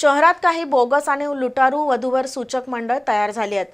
शहरात काही बोगस आणि लुटारू वधूवर सूचक मंडळ तयार झाली आहेत.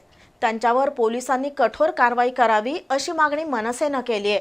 त्यांच्यावर पोलिसांनी कठोर कारवाई करावी अशी मागणी मनसेनं केली आहे.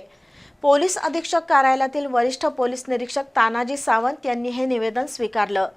पोलीस अधीक्षक कार्यालयातील वरिष्ठ पोलीस निरीक्षक तानाजी सावंत यांनी हे निवेदन स्वीकारलं.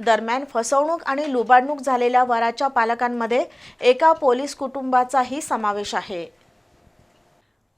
दरम्यान फसवणूक आणि लुबाडणूक झालेल्या वराच्या पालकांमध्ये एका पोलीस कुटुंबाचाही समावेश आहे.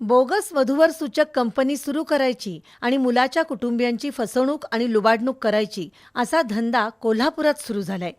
बोगस वधूवर सूचक कंपनी सुरू करायची आणि मुलाच्या कुटुंबियांची फसवणूक आणि लुबाडणूक करायची असा धंदा कोल्हापुरात सुरू झालाय.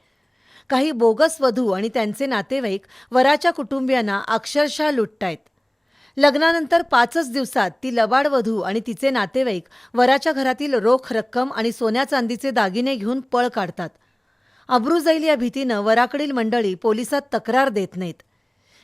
काही बोगस वधू आणि त्यांचे नातेवाईक वराच्या कुटुंबियांना अक्षरशः लुटतायत. लग्नानंतर पाचच दिवसात ती लबाड वधू आणि तिचे नातेवाईक वराच्या घरातील रोख रक्कम आणि सोन्या चांदीचे दागिने घेऊन पळ काढतात. अब्रू जाईल या भीतीनं वराकडील मंडळी पोलिसात तक्रार देत नाहीत.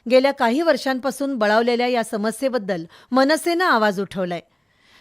गेल्या काही वर्षांपासून बळावलेल्या या समस्येबद्दल मनसेनं आवाज उठवलाय.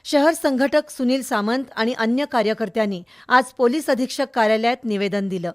शहर संघटक सुनील सामंत आणि अन्य कार्यकर्त्यांनी आज पोलीस अधीक्षक कार्यालयात निवेदन दिलं.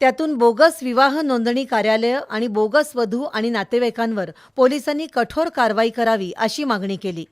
त्यातून बोगस विवाह नोंदणी कार्यालय आणि बोगस वधू आणि नातेवाईकांवर पोलिसांनी कठोर कारवाई करावी अशी मागणी केली.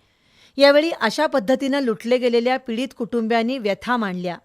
यावेळी अशा पद्धतीनं लुटले गेलेल्या पीडित कुटुंबियांनी व्यथा मांडल्या.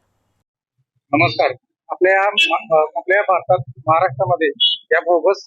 नमस्कार. आपल्या आपल्या भारतात महाराष्ट्रामध्ये या बोगस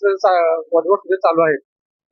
वधवट जे चालू आहेत.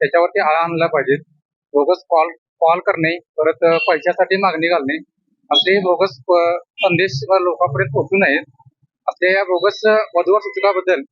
त्याच्यावरती आळा आणला पाहिजे. बोगस कॉल कॉल करणे परत पैशासाठी मागणी घालणे. असे बोगस संदेश लोकांपर्यंत पोहोचू नयेत आपल्या या बोगस वधवट सूचकाबद्दल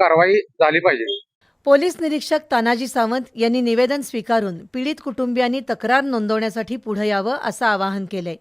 कारवाई झाली पाहिजे. पोलीस निरीक्षक तानाजी सावंत यांनी निवेदन स्वीकारून पीडित कुटुंबियांनी तक्रार नोंदवण्यासाठी पुढे यावं असं आवाहन केलंय.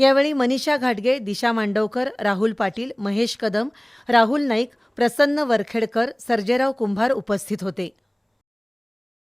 यावेळी मनीषा घाटगे दिशा मांडवकर राहुल पाटील महेश कदम राहुल नाईक प्रसन्न वरखेडकर सर्जेराव कुंभार उपस्थित होते.